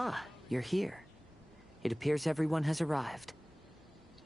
Ah, you're here. It appears everyone has arrived.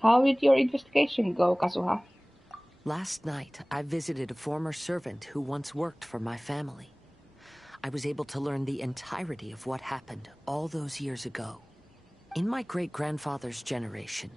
How did your investigation go, Kazuha? Last night, I visited a former servant who once worked for my family. I was able to learn the entirety of what happened all those years ago. In my great-grandfather's generation,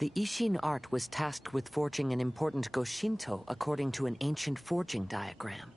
the Isshin art was tasked with forging an important Goshinto according to an ancient forging diagram.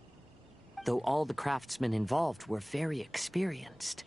Though all the craftsmen involved were very experienced,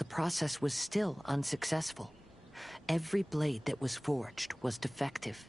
the process was still unsuccessful. Every blade that was forged was defective.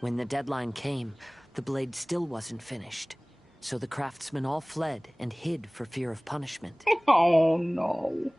When the deadline came, the blade still wasn't finished. So the craftsmen all fled and hid for fear of punishment. Oh no.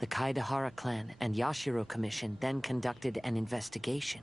The Kaedehara clan and Yashiro Commission then conducted an investigation.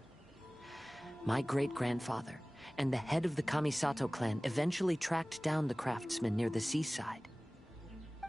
My great-grandfather and the head of the Kamisato clan eventually tracked down the craftsmen near the seaside.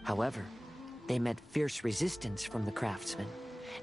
However, they met fierce resistance from the craftsmen,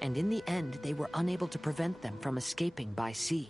and in the end they were unable to prevent them from escaping by sea.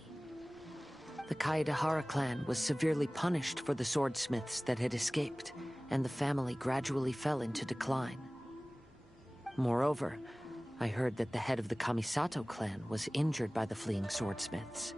The Kaedehara clan was severely punished for the swordsmiths that had escaped, and the family gradually fell into decline. Moreover, I heard that the head of the Kamisato clan was injured by the fleeing swordsmiths,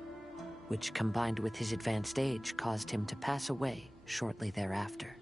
which combined with his advanced age caused him to pass away shortly thereafter.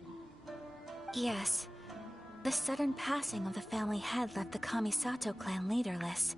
Yes. The sudden passing of the family head left the Kamisato clan leaderless.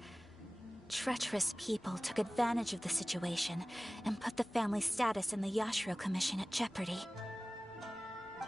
Treacherous people took advantage of the situation and put the family's status in the Yashiro Commission at jeopardy.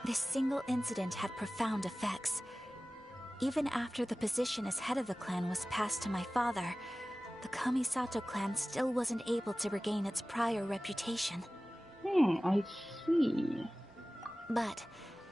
This single incident had profound effects. Even after the position as head of the clan was passed to my father, the Kamisato clan still wasn't able to regain its prior reputation. Hmm, I see. But,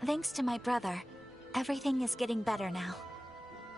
thanks to my brother, everything is getting better now.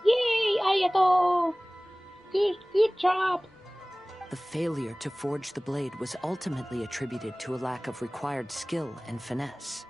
Yay, Ayato! Good, good job. The failure to forge the blade was ultimately attributed to a lack of required skill and finesse.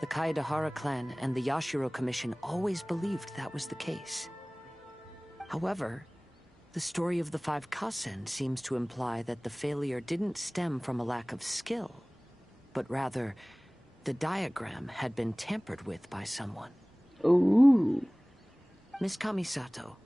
The Kaedehara clan and the Yashiro Commission always believed that was the case. However, the story of the Five Kasen seems to imply that the failure didn't stem from a lack of skill, but rather, the diagram had been tampered with by someone. Ooh. Miss Kamisato,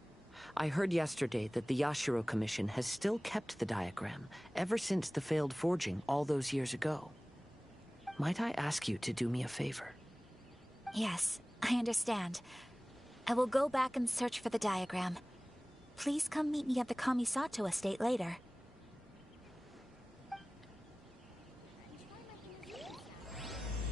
I heard yesterday that the Yashiro Commission has still kept the diagram ever since the failed forging all those years ago. Might I ask you to do me a favor? Yes, I understand. I will go back and search for the diagram. Please come meet me at the Kamisato estate later.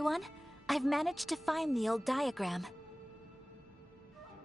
Everyone, I've managed to find the old diagram.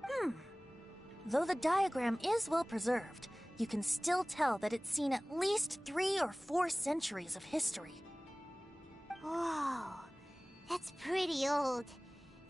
Hmm. Though the diagram is well preserved, you can still tell that it's seen at least three or four centuries of history. Whoa, that's pretty old.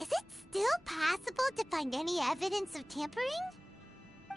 Is it still possible to find any evidence of tampering?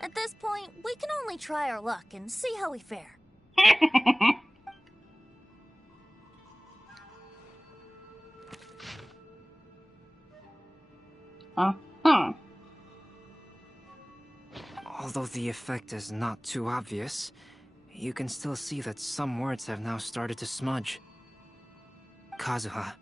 At this point, we can only try our luck and see how we fare. uh-huh. Although the effect is not too obvious, you can still see that some words have now started to smudge. Kazuha,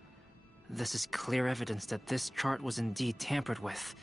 this is clear evidence that this chart was indeed tampered with.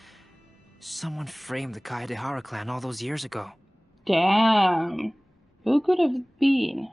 Someone framed the Kaedehara clan all those years ago. Damn. Who could have been?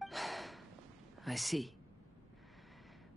I see.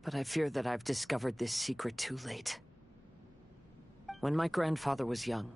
But I fear that I've discovered this secret too late. When my grandfather was young,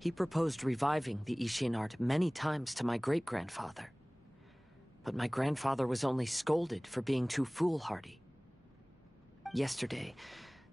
he proposed reviving the Isshin art many times to my great-grandfather. But my grandfather was only scolded for being too foolhardy. Yesterday,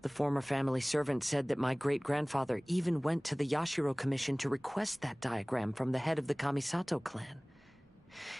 the former family servant said that my great-grandfather even went to the Yashiro Commission to request that diagram from the head of the Kamisato clan.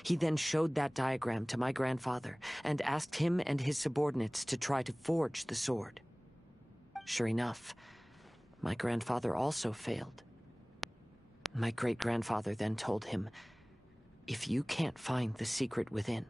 He then showed that diagram to my grandfather and asked him and his subordinates to try to forge the sword. Sure enough, my grandfather also failed. My great-grandfather then told him, if you can't find the secret within,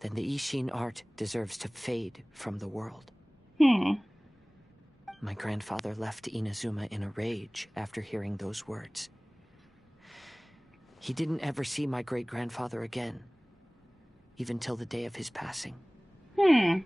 then the Isshin art deserves to fade from the world. Hmm. My grandfather left Inazuma in a rage after hearing those words. He didn't ever see my great-grandfather again. even till the day of his passing. Hmm.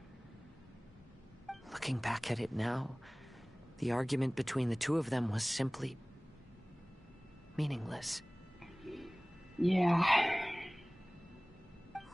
Looking back at it now, the argument between the two of them was simply meaningless. Yeah.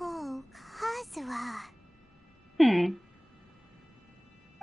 Oh, Kazuha. Hmm.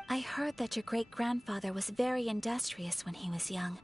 I heard that your great grandfather was very industrious when he was young,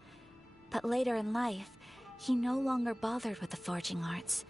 but later in life, he no longer bothered with the forging arts.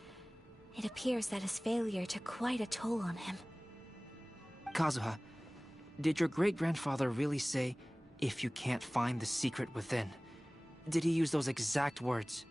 It appears that his failure took quite a toll on him. Kazuha, did your great-grandfather really say, if you can't find the secret within? Did he use those exact words?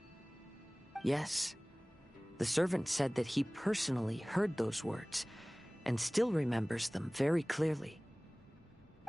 Yes. The servant said that he personally heard those words, and still remembers them very clearly.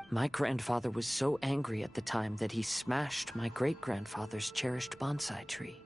My grandfather was so angry at the time that he smashed my great-grandfather's cherished bonsai tree.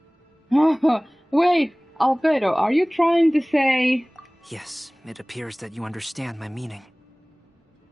Wait, Albedo, are you trying to say... Yes, it appears that you understand my meaning.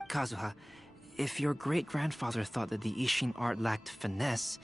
Kazuha, if your great-grandfather thought that the Isshin art lacked finesse,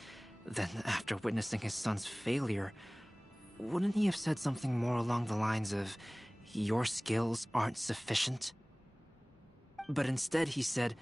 then after witnessing his son's failure, wouldn't he have said something more along the lines of, your skills aren't sufficient? But instead he said,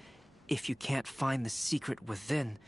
if you can't find the secret within,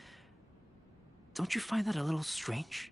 don't you find that a little strange?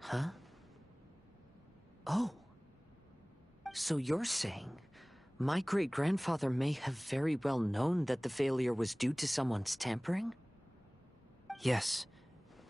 Huh? Oh. So you're saying my great grandfather may have very well known that the failure was due to someone's tampering? Yes.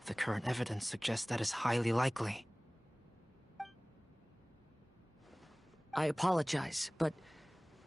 The current evidence suggests that is highly likely. I apologize, but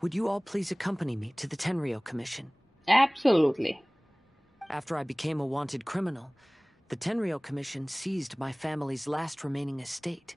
would you all please accompany me to the Tenryo Commission? Absolutely. After I became a wanted criminal, the Tenryo Commission seized my family's last remaining estate,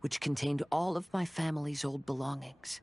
which contained all of my family's old belongings.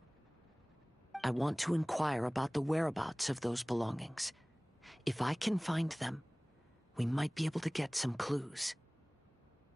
I want to inquire about the whereabouts of those belongings. If I can find them, we might be able to get some clues.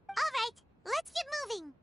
All right, let's get moving.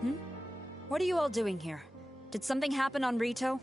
Hmm? What are you all doing here? Did something happen on Rito?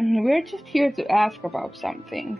Mm, We're just here to ask about something.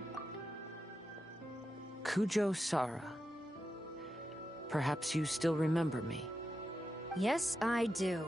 Kujo Sara. Perhaps you still remember me. Yes, I do.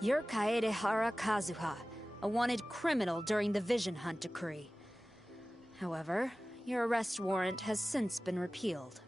You're Kaedehara Kazuha, a wanted criminal during the Vision Hunt decree. However, your arrest warrant has since been repealed.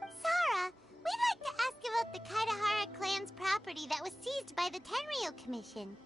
Sara, we'd like to ask about the Kaedehara clan's property that was seized by the Tenryo Commission.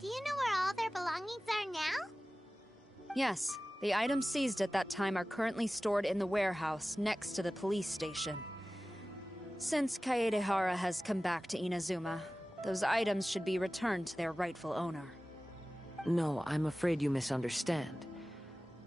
Do you know where all their belongings are now? Yes, the items seized at that time are currently stored in the warehouse next to the police station. Since Kaedehara has come back to Inazuma, those items should be returned to their rightful owner. No, I'm afraid you misunderstand.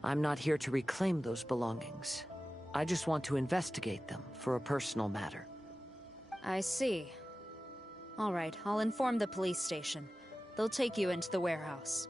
I'm not here to reclaim those belongings. I just want to investigate them for a personal matter. I see. All right, I'll inform the police station. They'll take you into the warehouse.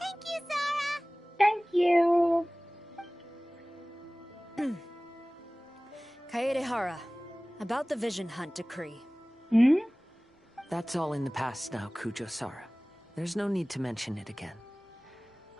Thank you, Sara. Thank you. Kaedehara, about the Vision Hunt decree. Hmm? That's all in the past now, Kujo-Sara. There's no need to mention it again.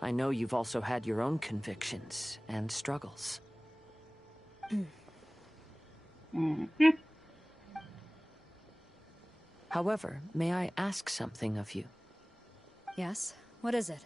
I know you've also had your own convictions and struggles. However, may I ask something of you? Yes? What is it?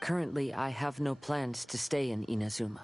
Currently, I have no plans to stay in Inazuma.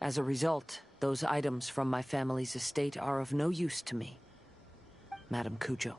As a result, those items from my family's estate are of no use to me. Madam Kujo,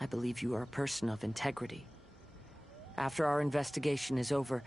I believe you are a person of integrity. After our investigation is over,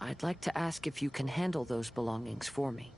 I'd like to ask if you can handle those belongings for me.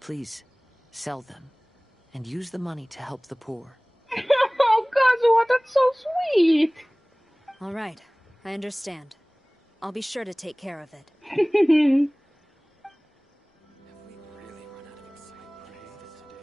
Please, sell them, and use the money to help the poor. oh, Kazuha, that's so sweet. All right, I understand. I'll be sure to take care of it.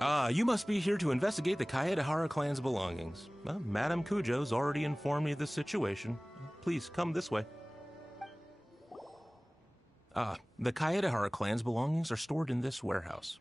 Ah, you must be here to investigate the Kaedehara clan's belongings. Well, Madame Kujo's already informed me of the situation. Please come this way. Ah, the Kaedehara clan's belongings are stored in this warehouse.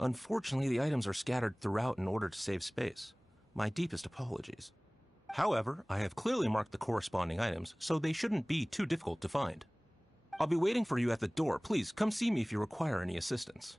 Unfortunately, the items are scattered throughout in order to save space. My deepest apologies. However, I have clearly marked the corresponding items, so they shouldn't be too difficult to find. I'll be waiting for you at the door. Please come see me if you require any assistance.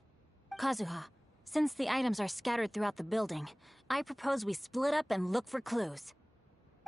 Kazuha, Since the items are scattered throughout the building, I propose we split up and look for clues.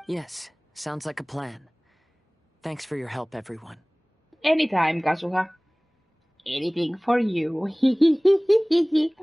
Yes, sounds like a plan. Thanks for your help, everyone. Anytime, Kazuha. Anything for you.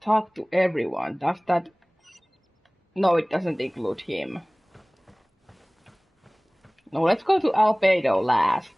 Talk to everyone. Does that... No, it doesn't include him. No, let's go to Albedo last.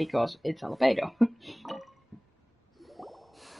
Because it's Albedo.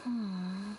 Hmm.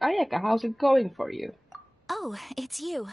Ayaka, how's it going for you? Oh, it's you.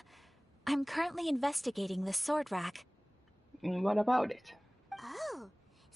I'm currently investigating the sword rack. Mm, What about it? Oh,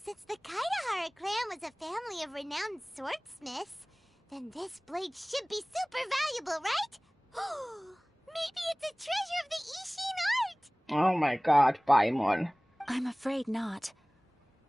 since the Kaedehara clan was a family of renowned swordsmiths, then this blade should be super valuable, right? Maybe it's a treasure of the Isshin art! Oh my god, Paimon. I'm afraid not.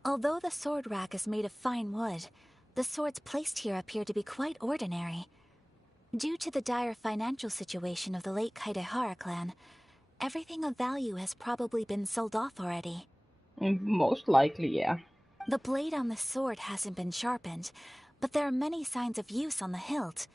Although the sword rack is made of fine wood, the swords placed here appear to be quite ordinary. Due to the dire financial situation of the late Kaedehara clan, everything of value has probably been sold off already. Mm, Most likely, yeah. The blade on the sword hasn't been sharpened, but there are many signs of use on the hilt.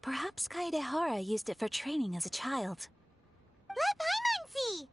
Perhaps Kaedehara used it for training as a child. Let Paimon see!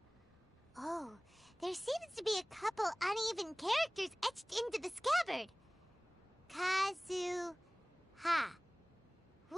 Oh, there seems to be a couple uneven characters etched into the scabbard. Kazu... Ha. Wow,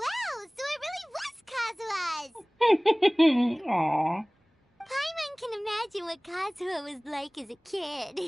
so it really was Kazuha's! Aww. Paimon can imagine what Kazuha was like as a kid.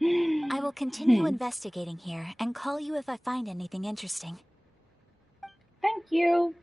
I will continue investigating here and call you if I find anything interesting. Thank you.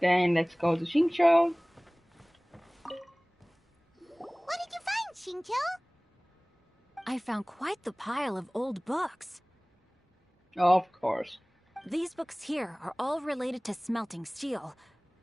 Then let's go to Xingqiu. what did you find, Xingqiu? I found quite the pile of old books. Of course. These books here are all related to smelting steel,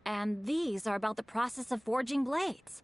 and these are about the process of forging blades.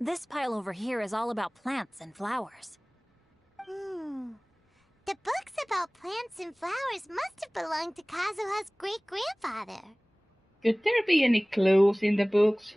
This pile over here is all about plants and flowers. Hmm. The books about plants and flowers must have belonged to Kazuha's great-grandfather. Could there be any clues in the books?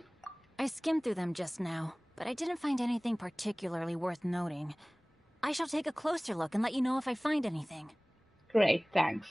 I skimmed through them just now, but I didn't find anything particularly worth noting. I shall take a closer look and let you know if I find anything. Great, thanks.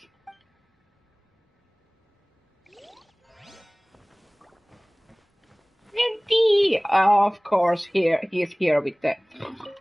Minty! of course, here he's here with the.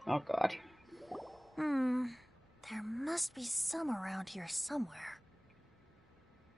Oh god. Hmm. There must be some around here somewhere.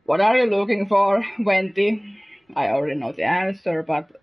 What are you looking for, Venti? I already know the answer, but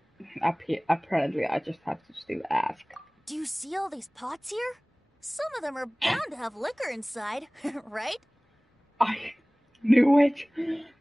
apparently I just have to still ask. Do you see all these pots here? Some of them are bound to have liquor inside, right? I knew it.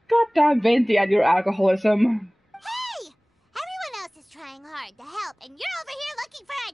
Goddamn Venti and your alcoholism. Hey! Everyone else is trying hard to help, and you're over here looking for a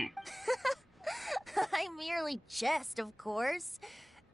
drink? I merely jest, of course.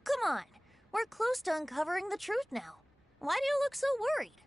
Come on, we're close to uncovering the truth now. Why do you look so worried?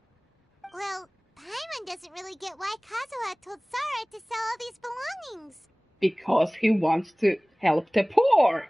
Well, Paimon doesn't really get why Kazuha told Sara to sell all these belongings. Because he wants to help the poor.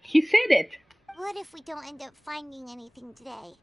He said it. What if we don't end up finding anything today?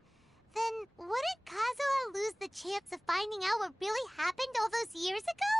Then wouldn't Kazuha lose the chance of finding out what really happened all those years ago?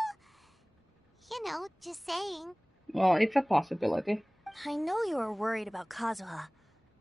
You know, just saying. Well, it's a possibility. I know you are worried about Kazuha,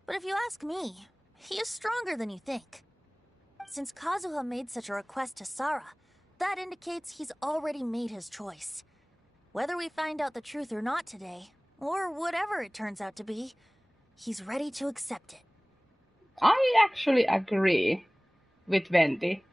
but if you ask me, he is stronger than you think. Since Kazuha made such a request to Sara, that indicates he's already made his choice. Whether we find out the truth or not today, or whatever it turns out to be, he's ready to accept it. I actually agree with Venti.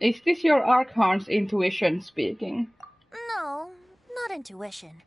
Is this your Archon's intuition speaking? No, not intuition.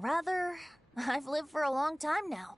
Rather, I've lived for a long time now,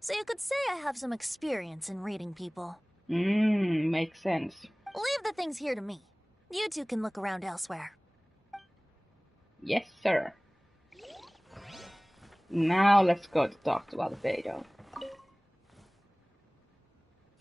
so you could say I have some experience in reading people. Mmm, makes sense. Leave the things here to me. You two can look around elsewhere. Yes, sir. Now let's go to talk to Albedo.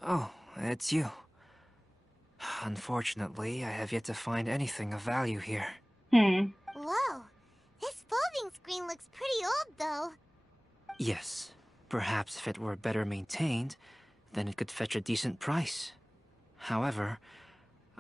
Oh, it's you. Unfortunately, I have yet to find anything of value here. Hmm. Whoa, this folding screen looks pretty old though. Yes, perhaps if it were better maintained, then it could fetch a decent price. However,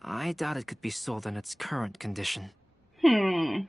I doubt it could be sold in its current condition. Hmm.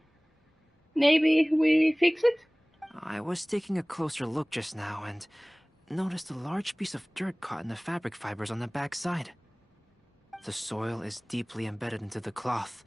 maybe we fix it? I was taking a closer look just now and noticed a large piece of dirt caught in the fabric fibers on the back side. The soil is deeply embedded into the cloth.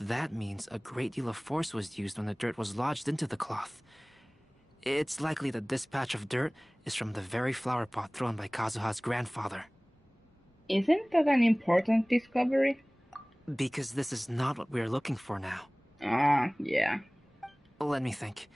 That means a great deal of force was used when the dirt was lodged into the cloth. It's likely that this patch of dirt is from the very flower pot thrown by Kazuha's grandfather. Isn't that an important discovery? Because this is not what we're looking for now. Ah, yeah. Let me think.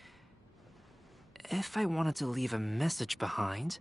If I wanted to leave a message behind,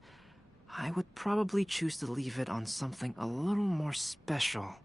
I would probably choose to leave it on something a little more special.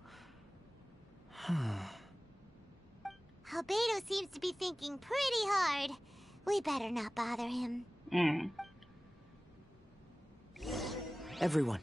Hmm. Albedo seems to be thinking pretty hard. We better not bother him. Mm. Everyone,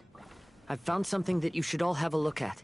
I've found something that you should all have a look at.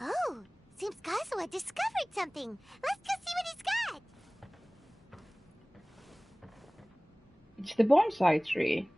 Oh, seems Kazuha discovered something. Let's go see what he's got. It's the bonsai tree.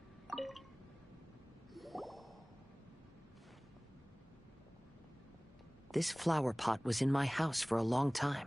This flower pot was in my house for a long time.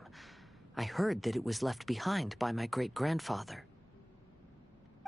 I heard that it was left behind by my great-grandfather.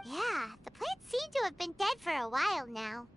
Yeah, the plants seem to have been dead for a while now.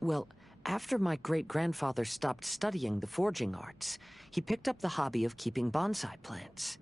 Well, after my great-grandfather stopped studying the forging arts, he picked up the hobby of keeping bonsai plants.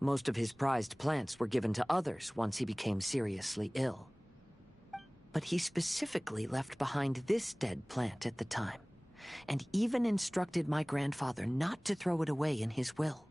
Most of his prized plants were given to others once he became seriously ill. But he specifically left behind this dead plant at the time, and even instructed my grandfather not to throw it away in his will.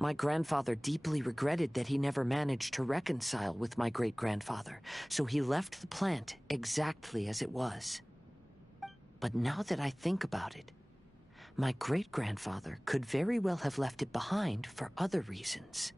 My grandfather deeply regretted that he never managed to reconcile with my great-grandfather, so he left the plant exactly as it was. But now that I think about it, my great-grandfather could very well have left it behind for other reasons.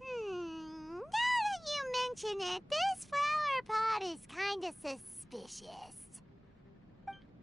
Hmm, now that you mention it, this flower pot is kinda suspicious.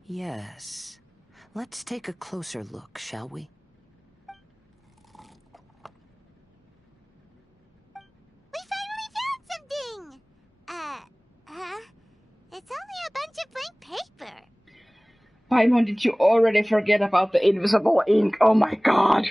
Yes. Let's take a closer look, shall we? We finally found something! Uh, huh? It's only a bunch of blank paper. Paimon, did you already forget about the invisible ink? Oh my god!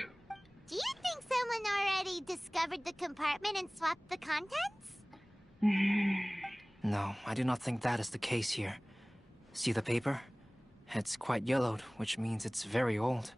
Do you think someone already discovered the compartment and swapped the contents? No, I do not think that is the case here. See the paper? It's quite yellowed, which means it's very old.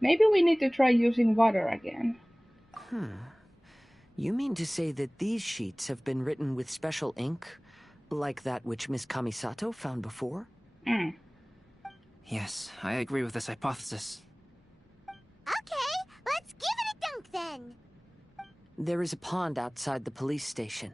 Maybe we need to try using water again. Hmm. You mean to say that these sheets have been written with special ink, like that which Miss Kamisato found before? Mm. Yes, I agree with this hypothesis. Okay, let's give it a dunk then. There is a pond outside the police station.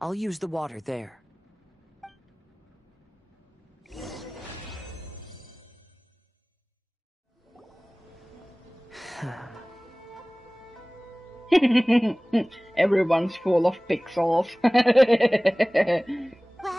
I'll use the water there. Everyone's full of pixels. Well,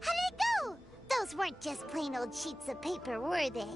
how did it go? Those weren't just plain old sheets of paper, were they?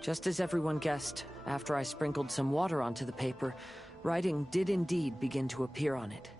Just as everyone guessed, after I sprinkled some water onto the paper, writing did indeed begin to appear on it.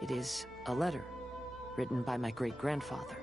It is a letter written by my great grandfather.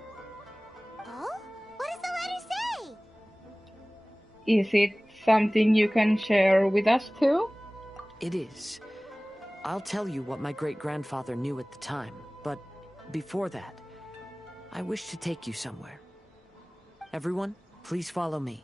Oh? What does the letter say? Is it something you can share with us too? It is. I'll tell you what my great grandfather knew at the time, but before that, I wish to take you somewhere. Everyone, please follow me.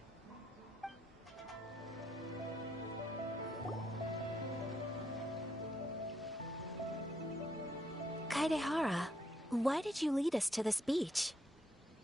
Kaedehara, why did you lead us to this beach?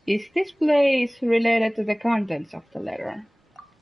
Is this place related to the contents of the letter?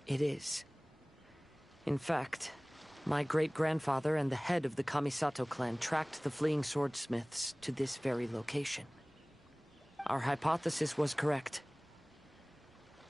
It is. In fact, my great grandfather and the head of the Kamisato clan tracked the fleeing swordsmiths to this very location. Our hypothesis was correct.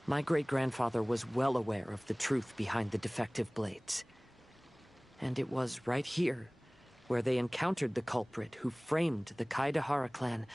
My great grandfather was well aware of the truth behind the defective blades. And it was right here where they encountered the culprit who framed the Kaedehara clan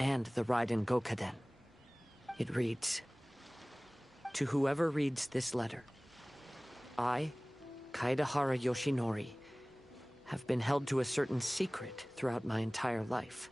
and the Raiden Gokaden. It reads, To whoever reads this letter, I, Kaedehara Yoshinori, have been held to a certain secret throughout my entire life.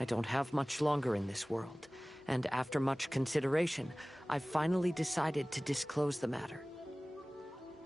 I don't have much longer in this world, and after much consideration, I finally decided to disclose the matter.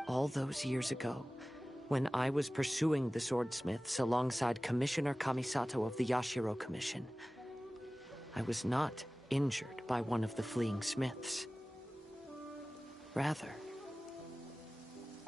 all those years ago, when I was pursuing the swordsmiths alongside Commissioner Kamisato of the Yashiro Commission, I was not injured by one of the fleeing smiths. Rather,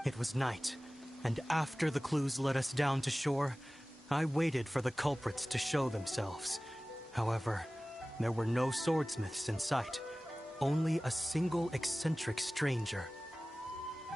It was night, and after the clues led us down to shore, I waited for the culprits to show themselves. However, there were no swordsmiths in sight, only a single eccentric stranger.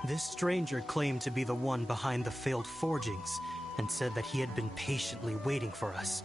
This stranger claimed to be the one behind the failed forgings and said that he had been patiently waiting for us.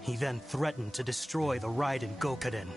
He then threatened to destroy the Raiden Gokaden.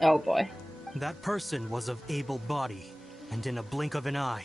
Oh boy. That person was of able body, and in a blink of an eye,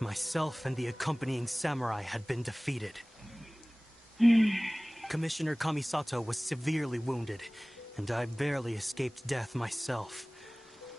myself and the accompanying samurai had been defeated. Commissioner Kamisato was severely wounded, and I barely escaped death myself.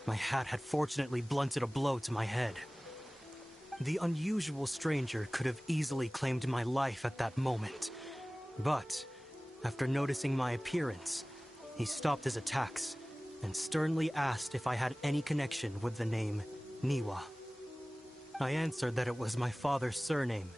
My hat had fortunately blunted a blow to my head. The unusual stranger could have easily claimed my life at that moment. But, after noticing my appearance, he stopped his attacks and sternly asked if I had any connection with the name Niwa. I answered that it was my father's surname,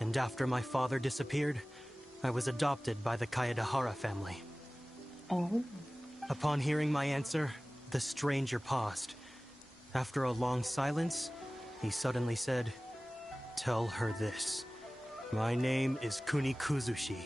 and after my father disappeared, I was adopted by the Kaedehara family. Oh. Upon hearing my answer, the stranger paused. After a long silence, he suddenly said, Tell her this. My name is Kuni Kuzushi.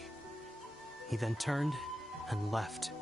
He then turned and left.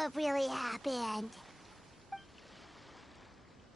What really happened.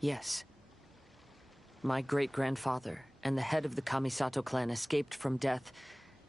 yes. My great-grandfather and the head of the Kamisato clan escaped from death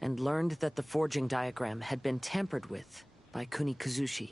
and learned that the forging diagram had been tampered with by Kuni Kuzushi.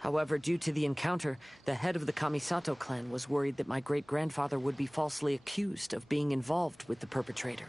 However, due to the encounter, the head of the Kamisato clan was worried that my great-grandfather would be falsely accused of being involved with the perpetrator.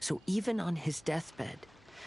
So even on his deathbed,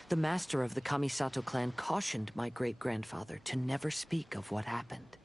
the master of the Kamisato clan cautioned my great-grandfather to never speak of what happened.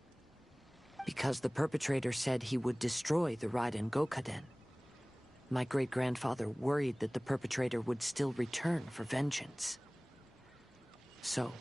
Because the perpetrator said he would destroy the Raiden Gokaden. My great-grandfather worried that the perpetrator would still return for vengeance. So,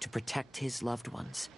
to protect his loved ones,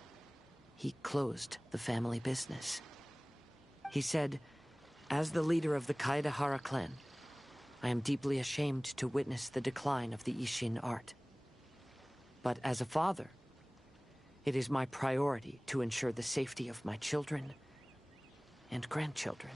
he closed the family business. He said, As the leader of the Kaedehara clan, I am deeply ashamed to witness the decline of the Isshin art. But as a father, it is my priority to ensure the safety of my children and grandchildren.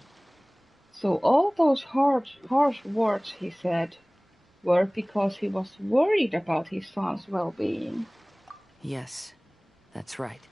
So all those harsh, harsh words he said were because he was worried about his son's well-being. Yes, that's right.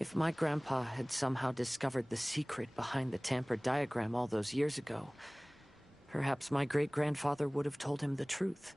If my grandpa had somehow discovered the secret behind the tampered diagram all those years ago, perhaps my great-grandfather would have told him the truth.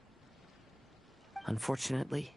Unfortunately,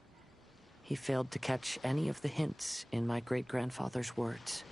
he failed to catch any of the hints in my great-grandfather's words.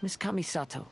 Miss Kamisato,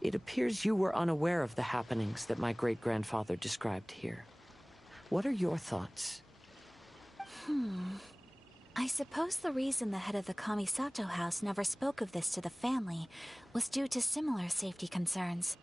it appears you were unaware of the happenings that my great-grandfather described here. What are your thoughts? Hmm. I suppose the reason the head of the Kamisato house never spoke of this to the family was due to similar safety concerns.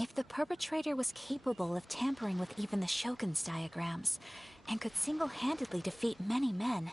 If the perpetrator was capable of tampering with even the Shogun's diagrams, and could single-handedly defeat many men,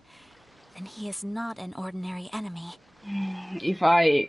then he is not an ordinary enemy. Mm, if I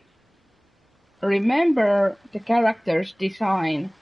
remember the character's design,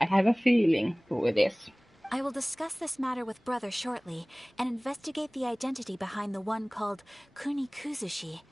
I have a feeling who it is. I will discuss this matter with Brother shortly, and investigate the identity behind the one called Kuni Kuzushi.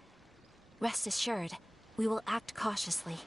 Rest assured, we will act cautiously.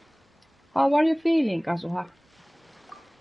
How are you feeling, Kazuha?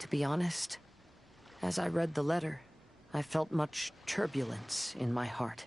To be honest, as I read the letter, I felt much turbulence in my heart.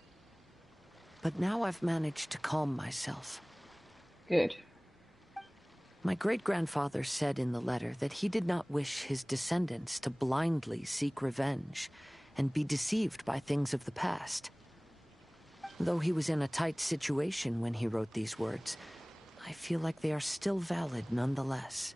But now I've managed to calm myself. Good. My great-grandfather said in the letter that he did not wish his descendants to blindly seek revenge and be deceived by things of the past. Though he was in a tight situation when he wrote these words, I feel like they are still valid nonetheless.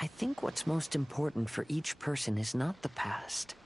I think what's most important for each person is not the past,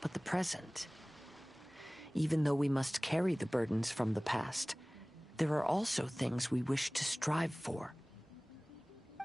but the present. Even though we must carry the burdens from the past, there are also things we wish to strive for.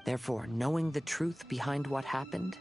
Therefore, knowing the truth behind what happened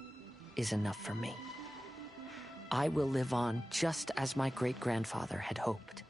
is enough for me. I will live on just as my great-grandfather had hoped.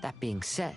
That being said,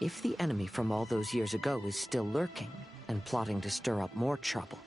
if the enemy from all those years ago is still lurking and plotting to stir up more trouble,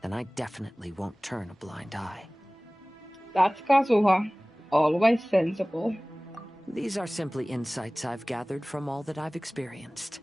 then I definitely won't turn a blind eye. That's Kazuha. Always sensible. These are simply insights I've gathered from all that I've experienced.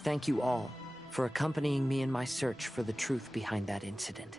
Thank you all for accompanying me in my search for the truth behind that incident.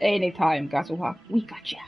Anytime, Kazuha. We got ya.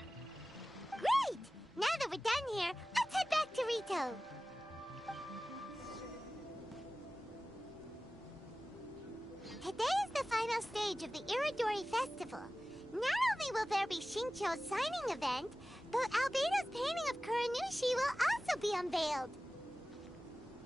There be Xingqiu's signing event, but Albedo's painting of Kuranushi will also be unveiled.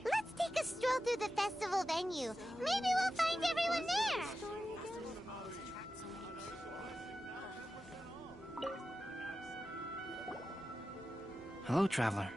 Let's take a stroll through the festival venue. Maybe we'll find everyone there. Hello, traveler.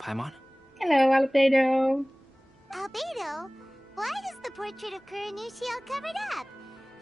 Paimon? Hello, Albedo. Albedo, why is the portrait of Kuranushi all covered up?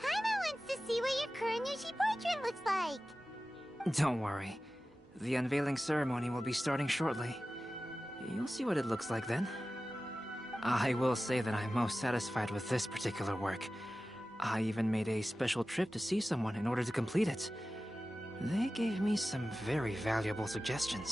Jaime wants to see what your Kuranushi portrait looks like. Don't worry. The unveiling ceremony will be starting shortly. You'll see what it looks like then. I will say that I'm most satisfied with this particular work. I even made a special trip to see someone in order to complete it. They gave me some very valuable suggestions.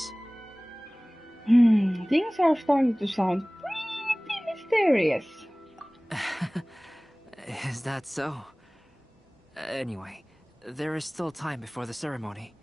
Hmm, things are starting to sound pretty mysterious. Is that so? Anyway, there is still time before the ceremony.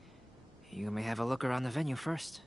You may have a look around the venue first.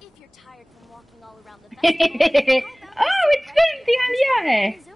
If you're tired from walking all around the oh, it's Venti and Yae!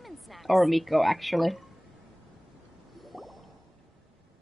Or Miko, actually.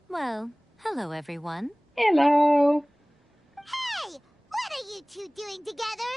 Well, hello everyone. Hello. Hey, what are you two doing together?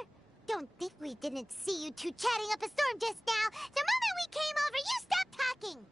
Don't think we didn't see you two chatting up a storm just now. The moment we came over, you stopped talking.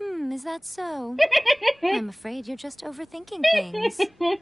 Hmm, is that so? I'm afraid you're just overthinking things.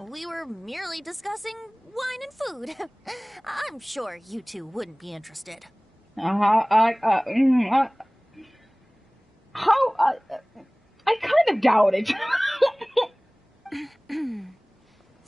We were merely discussing wine and food. I'm sure you two wouldn't be interested. Uh-huh, I, uh, mm, uh, how, uh, I kind of doubt it.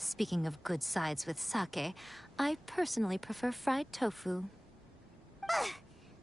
Speaking of good sides with sake, I personally prefer fried tofu.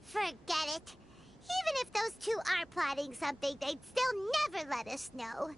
Forget it. Even if those two are plotting something, they'd still never let us know.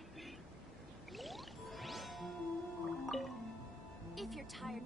If you're tired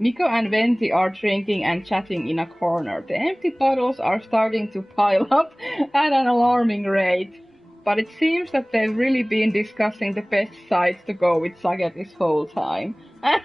Miko and Venti are drinking and chatting in a corner. The empty bottles are starting to pile up at an alarming rate. But it seems that they've really been discussing the best sides to go with Sage this whole time. Kazuha!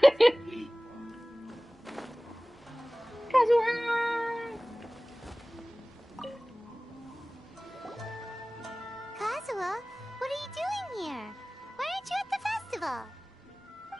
Kazuha, what are you doing here? Why aren't you at the festival?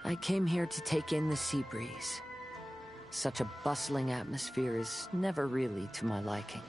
I came here to take in the sea breeze. Such a bustling atmosphere is never really to my liking.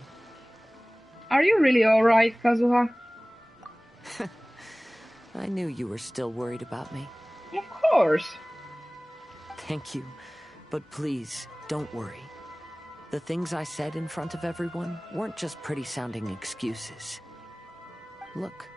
Are you really alright, Kazuha? I knew you were still worried about me. Of course. Thank you. But please, don't worry. The things I said in front of everyone weren't just pretty sounding excuses. Look.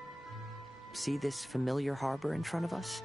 See this familiar harbor in front of us?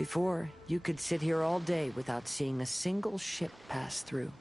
Before, you could sit here all day without seeing a single ship pass through.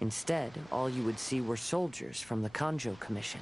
Instead, all you would see were soldiers from the Kanjo Commission,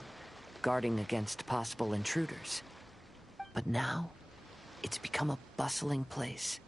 guarding against possible intruders. But now, it's become a bustling place.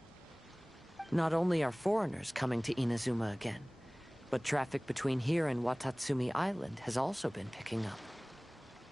Not only are foreigners coming to Inazuma again, but traffic between here and Watatsumi Island has also been picking up.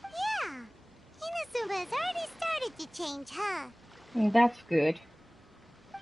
Yeah. Inazuma has already started to change, huh? Mm, That's good.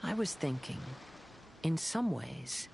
I was thinking, in some ways,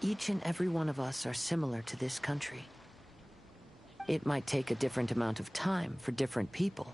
each and every one of us are similar to this country. It might take a different amount of time for different people,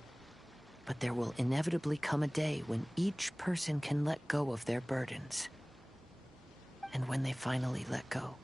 but there will inevitably come a day when each person can let go of their burdens. And when they finally let go,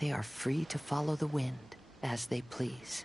they are free to follow the wind as they please.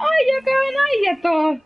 It's Ayaka and Ayato!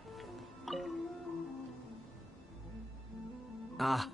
Ah,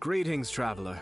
greetings, traveler.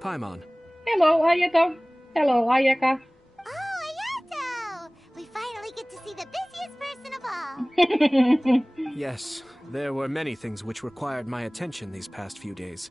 Paimon. Hello, Ayato. Hello, Ayaka. Oh, Ayato! We finally get to see the busiest person of all. Yes, there were many things which required my attention these past few days.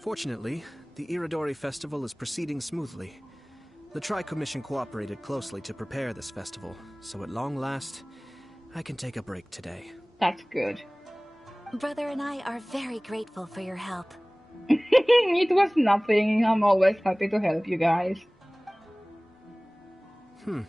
Fortunately, the Irodori Festival is proceeding smoothly. The Tri Commission cooperated closely to prepare this festival, so at long last, I can take a break today. That's good. Brother and I are very grateful for your help. it was nothing. I'm always happy to help you guys. Hmm.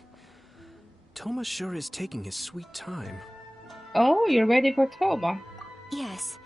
Thoma sure is taking his sweet time. Oh, you're ready for Thoma. Yes.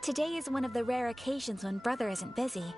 Today is one of the rare occasions when Brother isn't busy.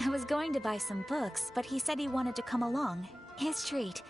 I was going to buy some books, but he said he wanted to come along. His treat.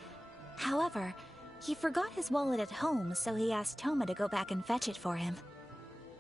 However, he forgot his wallet at home, so he asked Thoma to go back and fetch it for him.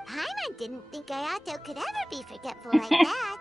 Paimon didn't think Ayato could ever be forgetful like that.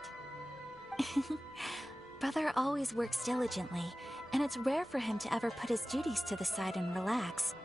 Brother always works diligently, and it's rare for him to ever put his duties to the side and relax.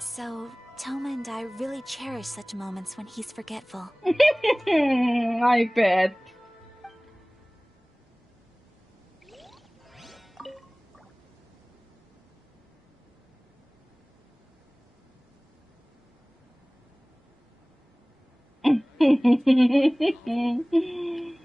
So, Thoma and I really cherish such moments when he's forgetful. I bet.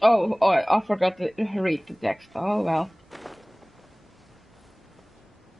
oh, oh, I forgot to read the text. Oh well.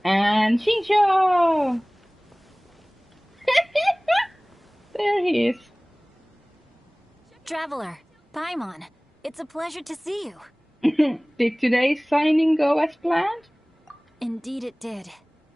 And Xingqiu! there he is. Traveler, Paimon, it's a pleasure to see you. Did today's signing go as planned? Indeed it did.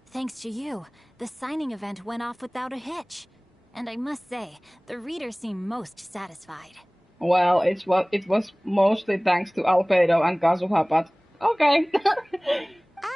Thanks to you, the signing event went off without a hitch. And I must say, the readers seem most satisfied. Well, it's what it was mostly thanks to Albedo and Kazuha, but okay. uh,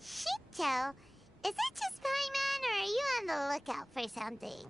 Xingqiu, is that just Paimon or are you on the lookout for something?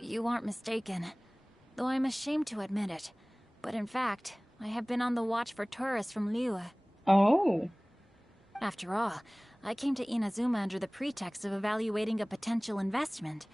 You aren't mistaken. Though I'm ashamed to admit it. But in fact, I have been on the watch for tourists from Liyue. Oh. After all, I came to Inazuma under the pretext of evaluating a potential investment.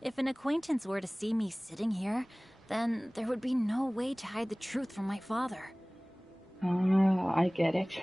If an acquaintance were to see me sitting here, then there would be no way to hide the truth from my father. Ah, I get it.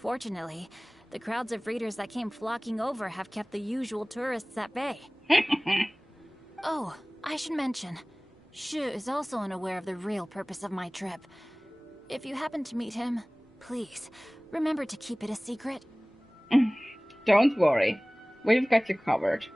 Fortunately, the crowds of readers that came flocking over have kept the usual tourists at bay. oh, I should mention, Shu is also unaware of the real purpose of my trip. If you happen to meet him, please, remember to keep it a secret. Don't worry. We've got you covered.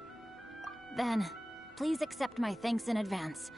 Then, please accept my thanks in advance.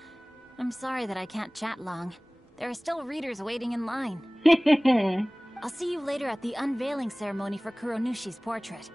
I'm sorry that I can't chat long. There are still readers waiting in line. I'll see you later at the unveiling ceremony for Kuronushi's portrait.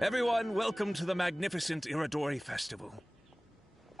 Everyone, welcome to the magnificent Irodori Festival.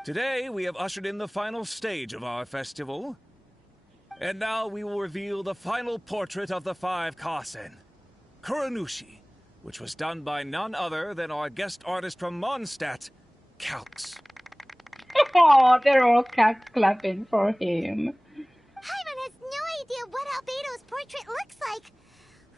Today, we have ushered in the final stage of our festival. And now we will reveal the final portrait of the Five Kasen, Kuronushi, which was done by none other than our guest artist from Mondstadt, Calx. Oh, they're all cat clapping for him. Paimon has no idea what Albedo's portrait looks like.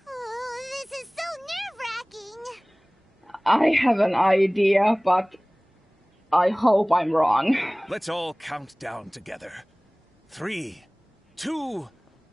Oh, this is so nerve-wracking. I have an idea, but I hope I'm wrong. Let's all count down together. Three, two,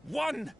one.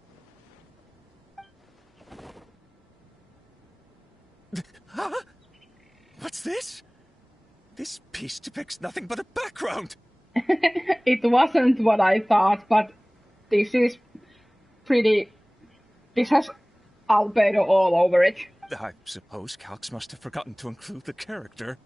Huh? What's this? This piece depicts nothing but a background. it wasn't what I thought, but this is pretty. This has Albedo all over it. I suppose Calx must have forgotten to include the character.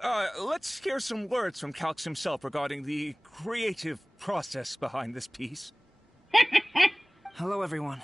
uh, let's hear some words from Calx himself regarding the creative process behind this piece. Hello, everyone.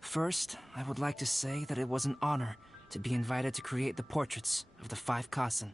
First, I would like to say that it was an honor to be invited to create the portraits of the Five Kasen.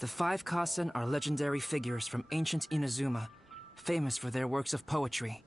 The Five Kasen are legendary figures from ancient Inazuma, famous for their works of poetry.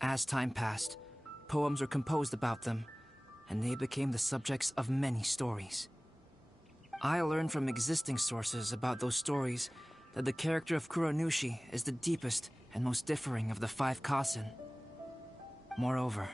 As time passed, poems were composed about them, and they became the subjects of many stories. I learned from existing sources about those stories that the character of Kuronushi is the deepest and most differing of the five Kasen. Moreover,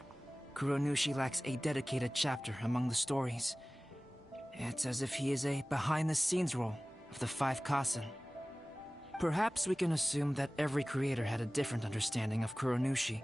Kuronushi lacks a dedicated chapter among the stories. It's as if he is a behind-the-scenes role of the five Kasen. Perhaps we can assume that every creator had a different understanding of Kuronushi.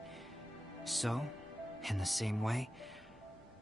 So, in the same way,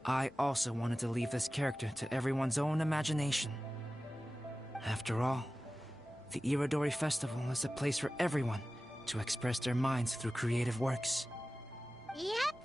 I also wanted to leave this character to everyone's own imagination. After all, the Irodori Festival is a place for everyone to express their minds through creative works. Yep,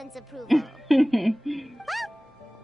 everyone's approval. well,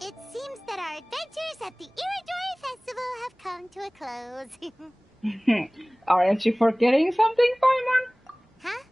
it seems that our adventures at the Irodori Festival have come to a close. Aren't you forgetting something, Paimon? huh?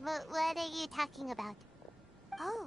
What, what are you talking about? Oh.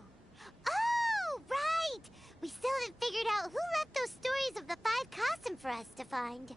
Oh, right! We still haven't figured out who left those stories of the five Kasen for us to find.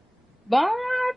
But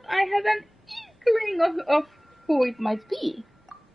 I have an inkling of, of who it might be.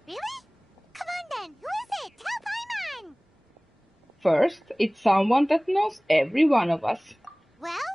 Really? Come on then, who is it? Tell Paimon! First, it's someone that knows every one of us. Well,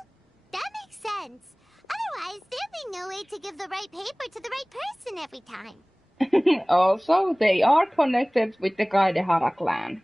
that makes sense. Otherwise, there'd be no way to give the right paper to the right person every time. also, they are connected with the Kaedehara clan.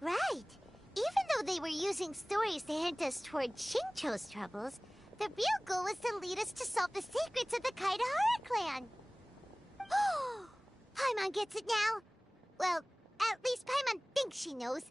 Right. Even though they were using stories to hint us toward Xingqiu's troubles, the real goal was to lead us to solve the secrets of the Kaedehara clan. Oh, Paimon gets it now. Well, at least Paimon thinks she knows.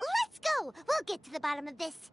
Let's go! We'll get to the bottom of this.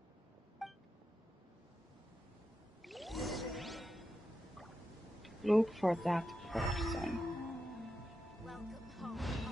Look for that person.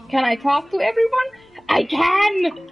Can I talk to everyone? I can!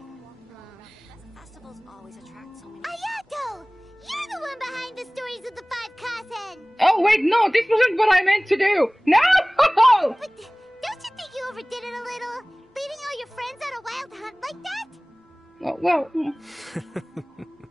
Festivals always attract so many. Ayato! You're the one behind the stories of the five Kasen! Oh, wait, no, this wasn't what I meant to do! No! But don't you think you overdid it a little? Leading all your friends on a wild hunt like that? Oh, well, hmm.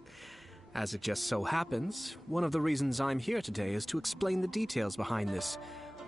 As it just so happens, one of the reasons I'm here today is to explain the details behind this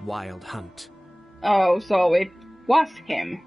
wild hunt. Oh, so it was him.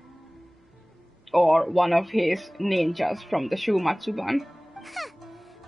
Or one of his ninjas from the Shumatsuban. Huh.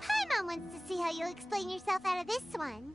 Paimon wants to see how you'll explain yourself out of this one.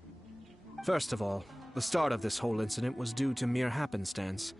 First of all, the start of this whole incident was due to mere happenstance.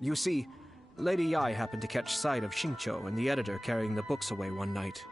You see, Lady Yae happened to catch sight of Xingqiu and the editor carrying the books away one night.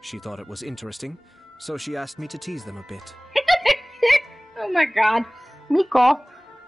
She thought it was interesting, so she asked me to tease them a bit. oh my god. Miko!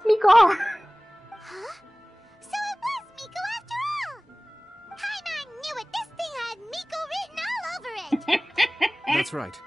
Miko! Huh? So it was Miko after all! Paimon knew it! This thing had Miko written all over it! That's right.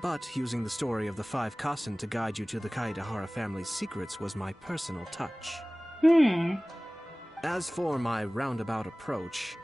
But using the story of the five Kasen to guide you to the Kaedehara family's secrets was my personal touch. Hmm. As for my roundabout approach,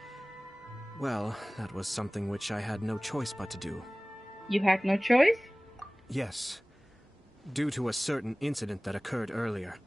well, that was something which I had no choice but to do. You had no choice? Yes. Due to a certain incident that occurred earlier,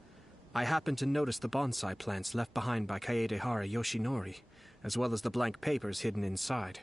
I happened to notice the bonsai plants left behind by Kaedehara Yoshinori, as well as the blank papers hidden inside.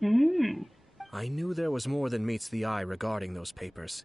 Hmm. I knew there was more than meets the eye regarding those papers,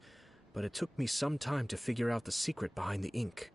but it took me some time to figure out the secret behind the ink,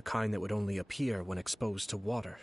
the kind that would only appear when exposed to water.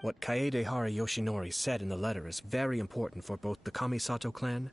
What Kaedehara Yoshinori said in the letter is very important for both the Kamisato clan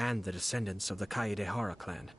and the descendants of the Kaedehara clan,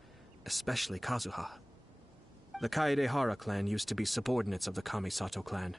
especially Kazuha. The Kaedehara clan used to be subordinates of the Kamisato clan.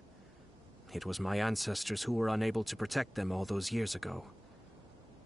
It was my ancestors who were unable to protect them all those years ago.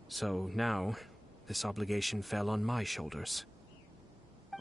So now, this obligation fell on my shoulders.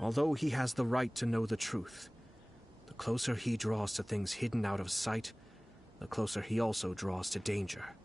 Although he has the right to know the truth, closer he draws to things hidden out of sight, the closer he also draws to danger.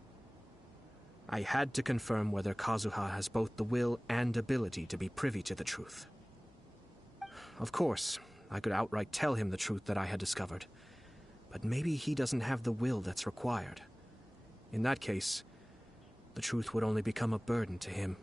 I had to confirm whether Kazuha has both the will and ability to be privy to the truth. Of course, I could outright tell him the truth that I had discovered, but maybe he doesn't have the will that's required. In that case, the truth would only become a burden to him.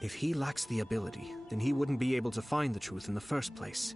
If he lacks the ability, then he wouldn't be able to find the truth in the first place.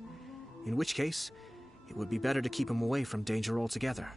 In which case, it would be better to keep him away from danger altogether.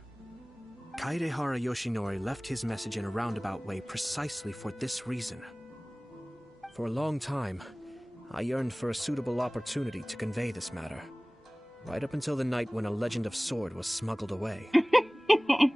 Kaedehara Yoshinori left his message in a roundabout way precisely for this reason. For a long time, I yearned for a suitable opportunity to convey this matter. Right up until the night when a legend of sword was smuggled away. oh,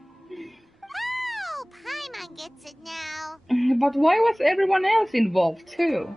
Paimon gets it now. But why was everyone else involved too?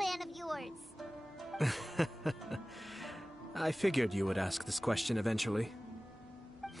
Plan of yours. I figured you would ask this question eventually.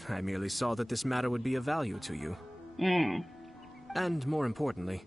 I merely saw that this matter would be of value to you. Mm. And more importantly,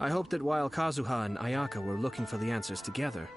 I hoped that while Kazuha and Ayaka were looking for the answers together,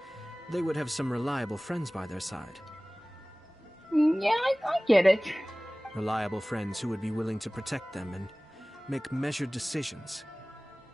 they would have some reliable friends by their side. Mm, yeah, I, I get it. Reliable friends who would be willing to protect them and make measured decisions.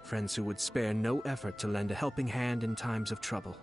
Friends who would spare no effort to lend a helping hand in times of trouble.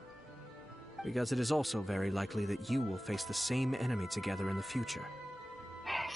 Because it is also very likely that you will face the same enemy together in the future.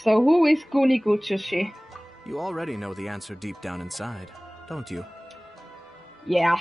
So who is Kunikuzushi? You already know the answer deep down inside, don't you? Yeah.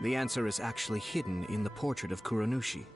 The answer is actually hidden in the portrait of Kuronushi.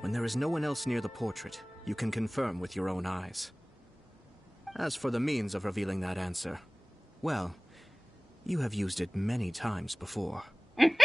When there is no one else near the portrait, you can confirm with your own eyes. As for the means of revealing that answer, well, you have used it many times before. It's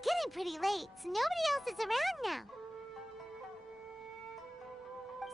getting pretty late, so nobody else is around now.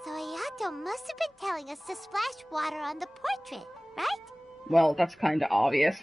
So Ayato must have been telling us to splash water on the portrait, right? Well, that's kinda obvious.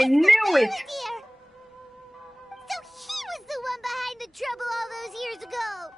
I knew it! So he was the one behind the trouble all those years ago.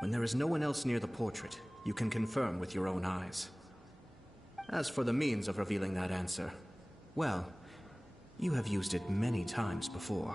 When there is no one else near the portrait, you can confirm with your own eyes. As for the means of revealing that answer, well, you have used it many times before.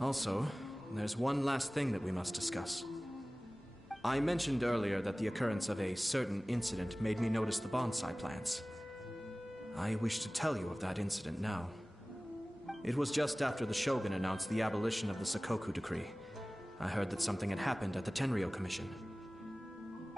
Also, there's one last thing that we must discuss. I mentioned earlier that the occurrence of a certain incident made me notice the bonsai plants. I wish to tell you of that incident now. It was just after the Shogun announced the abolition of the Sakoku Decree. I heard that something had happened at the Tenryo Commission.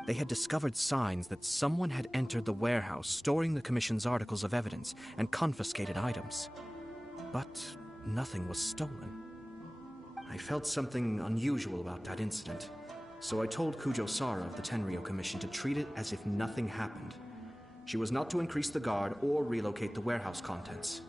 They had discovered signs that someone had entered the warehouse storing the Commission's articles of evidence and confiscated items. But nothing was stolen. I felt something unusual about that incident, so I told Kujo Sara of the Tenryo Commission to treat it as if nothing happened. She was not to increase the guard or relocate the warehouse contents.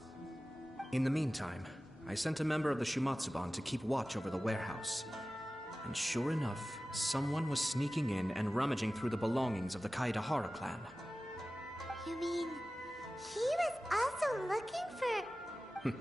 In the meantime, I sent a member of the Shumatsuban to keep watch over the warehouse. And sure enough, someone was sneaking in and rummaging through the belongings of the Kaedehara clan. You mean he was also looking for.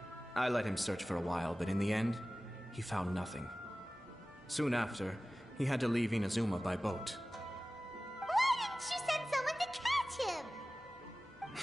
I let him search for a while, but in the end, he found nothing. Soon after, he had to leave Inazuma by boat.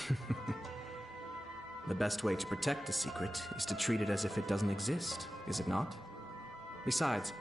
The best way to protect a secret is to treat it as if it doesn't exist, is it not? Besides,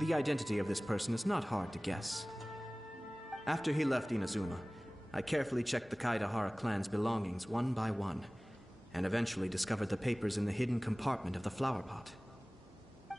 the identity of this person is not hard to guess. After he left Inazuma, I carefully checked the Kaedehara clan's belongings one by one, and eventually discovered the papers in the hidden compartment of the flower pot.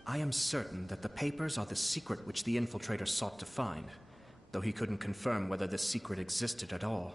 I am certain that the papers are the secret which the infiltrator sought to find, though he couldn't confirm whether this secret existed at all.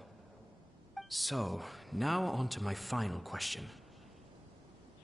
So, now on to my final question.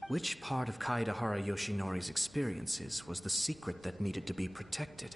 Which part of Kaedehara Yoshinori's experiences was the secret that needed to be protected?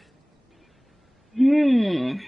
Hmm.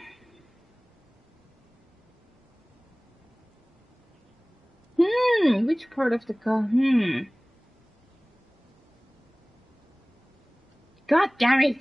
Hmm, which part of the car? Hmm. God damn it!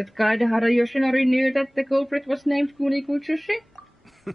that Kaedehara Yoshinori knew that the culprit was named Kunikuzushi?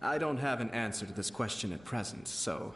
I don't have an answer to this question at present, so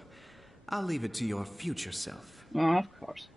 I'll leave it to your future self. Ah, of course.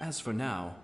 As for now,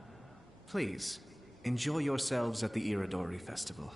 please, enjoy yourselves at the Irodori Festival.